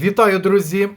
Вітаю, друзі!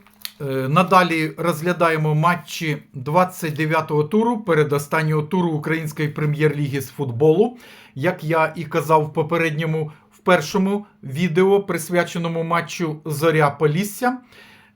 Е, Надалі розглядаємо матчі 29-го туру передостаннього туру Української прем'єр-ліги з футболу. Як я і казав в попередньому, в першому відео, присвяченому матчу Зоря Полісся.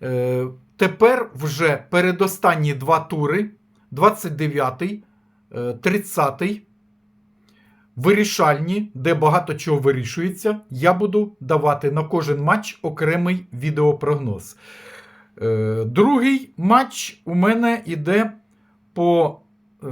Е, Тепер вже передостанні два тури: 29-й, е, 30-й. Вирішальні, де багато чого вирішується, я буду давати на кожен матч окремий відеопрогноз. Е, другий матч у мене йде по е,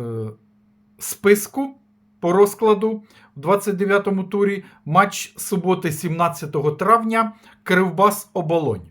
списку, по розкладу в 29-му турі. Матч суботи, 17 травня, Кривбас Оболонь.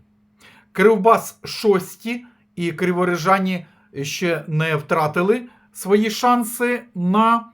Кривбас шості і криворижані ще не втратили свої шанси на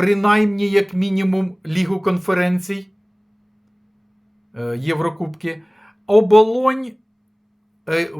принаймні, як мінімум, Лігу конференцій е, Єврокубки. Оболонь е,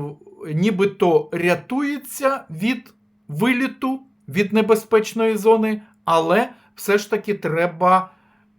нібито рятується від виліту, від небезпечної зони, але все ж таки треба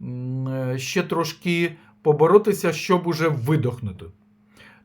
е, ще трошки поборотися, щоб уже видохнути.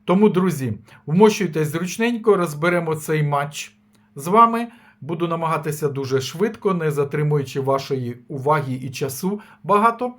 Тому, друзі, вмощуйтесь зручненько, розберемо цей матч з вами. Буду намагатися дуже швидко, не затримуючи вашої уваги і часу багато.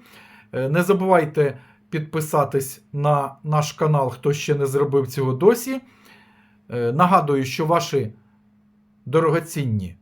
Е, Не забувайте підписатись на наш канал, хто ще не зробив цього досі. Е, Нагадую, що ваші дорогоцінні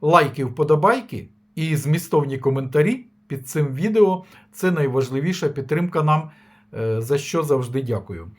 лайки, вподобайки і змістовні коментарі під цим відео це найважливіша підтримка нам, е, за що завжди дякую.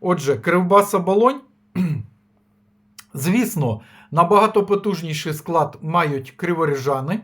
Отже, Кривбас Оболонь. Звісно, набагато потужніший склад мають криворіжани,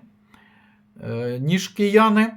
е, ніж кияни.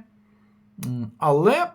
Але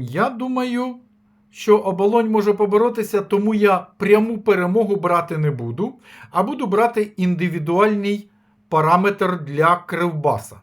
я думаю, що оболонь може поборотися, тому я пряму перемогу брати не буду, а буду брати індивідуальний параметр для кривбаса.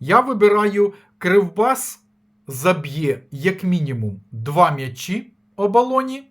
Я вибираю кривбас заб'є як мінімум два м'ячі оболоні.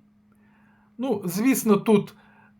Ну, звісно, тут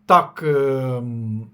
так ем,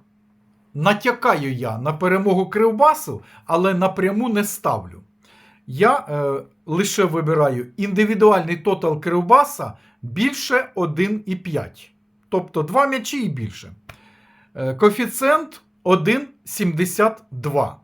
натякаю я на перемогу Кривбасу, але напряму не ставлю. Я е, лише вибираю індивідуальний тотал Кривбаса більше 1,5. Тобто 2 м'ячі і більше. Е, коефіцієнт 1,72.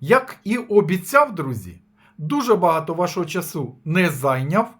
Як і обіцяв, друзі, дуже багато вашого часу не зайняв.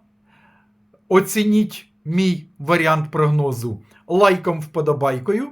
Оцініть мій варіант прогнозу лайком вподобайкою.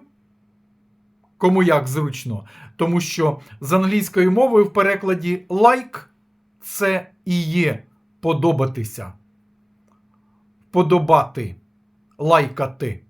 Кому як зручно. Тому що з англійської мови в перекладі лайк це і є подобатися. Подобати. Лайкати.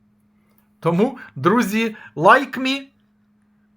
Тому, друзі, лайк мі.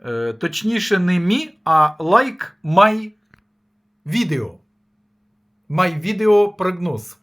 Е, точніше, не мі, а лайк май відео. Май відео прогноз.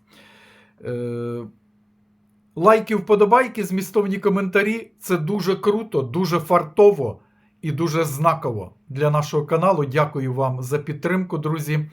Лайки, вподобайки, змістовні коментарі це дуже круто, дуже фартово і дуже знаково для нашого каналу. Дякую вам за підтримку, друзі.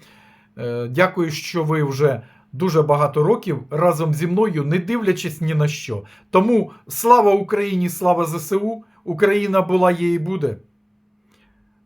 Е, Дякую, що ви вже дуже багато років разом зі мною, не дивлячись ні на що. Тому слава Україні, слава ЗСУ! Україна була є і буде.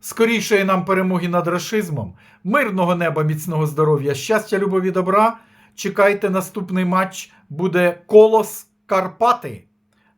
Скорішої нам перемоги над рашизмом, мирного неба, міцного здоров'я, щастя, любові, добра. Чекайте наступний матч. Буде Колос Карпати.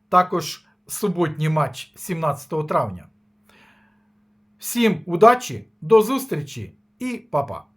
Також суботній матч 17 травня. Всім удачі, до зустрічі і па-па!